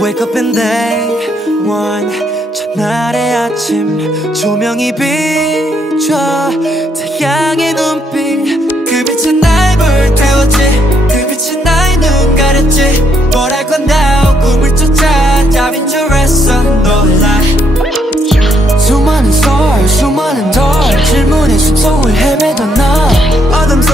Seven day one 첫날의 아침 조명이 비춰 태양의 눈빛. 그 빛은 날 불태웠지 그 빛은 나의 눈 가렸지. 뭐랄 건나 꿈을 쫓아 답인 줄 알았어 놀라 수많은 썰 수많은 덜 질문의 숲속을 헤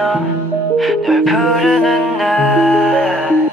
널 부르는 나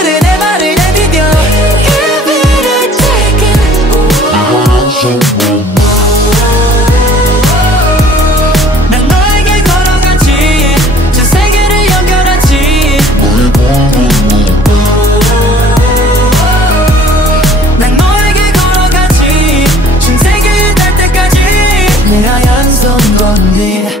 내손 건네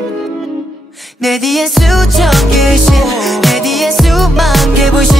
내 뒤에 수천 개의 신내 뒤에 수만 개 불신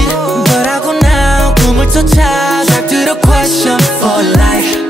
너라고 나 꿈을 쫓아 잘 들어 question for life.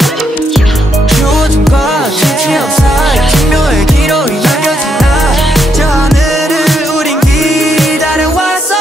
요즘과 실체없 사이 기묘의 기로에 열려진 나저 하늘을 우린 기다려왔어.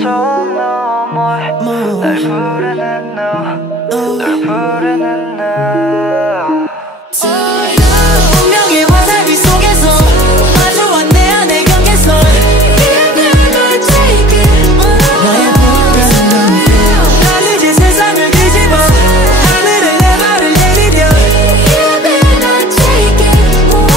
선 너머에 널 부르는 너널 부르는 나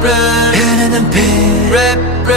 랩랩 흐르는 피 랩랩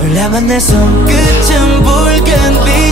올라만 내 손끝은 붉은 빛.